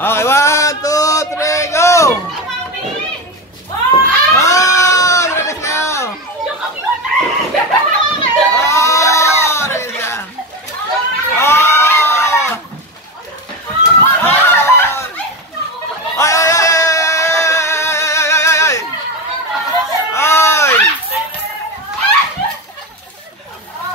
Ahí va, dos, tres, go.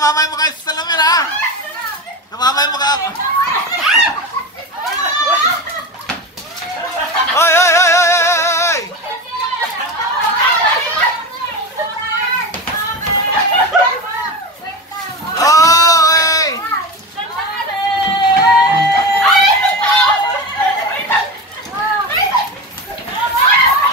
Tumamay mo kayo sa salamin, ha? Tumamay mo ka.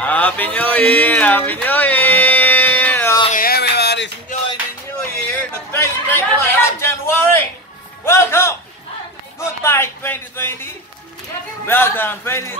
Happy New Year! Happy New Year! Okay, everybody's enjoying the New Year. The 2021 of January. Welcome! Goodbye 2020. Welcome 2021.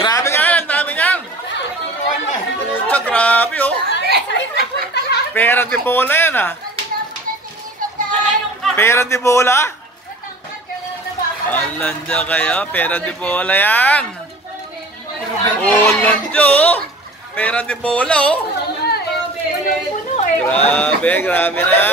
Grabe ka, ang dami niyan. Pucha, grabe oh. Pera de bola yan ah. Pera de bola? Alandya kayo, pera de bola yan. Alandya oh. Pera de bola oh. Grabe, grabe na.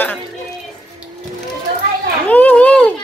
Woohoo!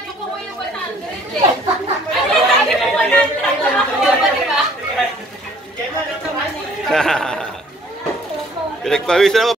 Pinagpawisan ako.